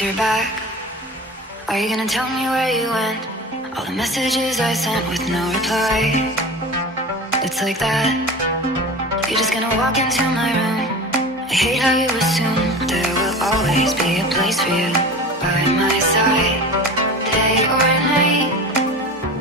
you're back. Are you gonna tell me where you went? All the messages I sent with no reply. It's like that. You're just gonna walk into my room. I hate how you assume there will always be a place for you by my side, day or night.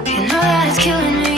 You know that it's killing me.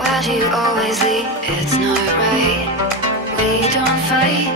Why do you always leave? It's not right. We don't fight,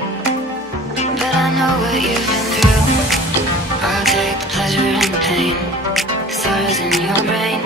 but I know what you've been through. I'll take pleasure and the pain, sorrows in your brain.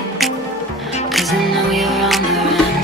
Cause I know you're on the run.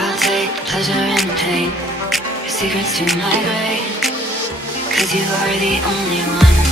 I'll take pleasure the pain, your secrets to my grave. Cause you are the only one.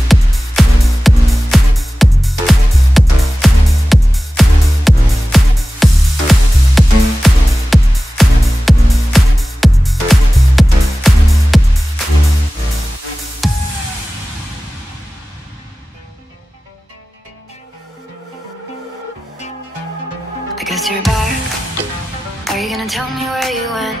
Are you gonna tell me where you went?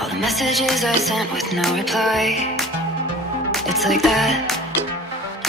All the messages I sent with no reply. It's like that.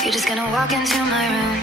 You're just gonna walk into my room.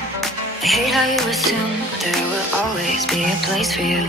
I hate how you assume there will always be a place for you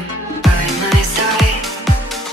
by my side,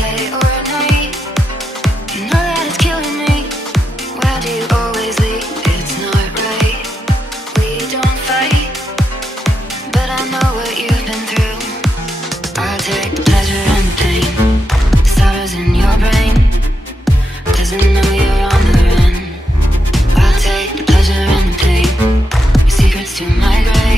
day or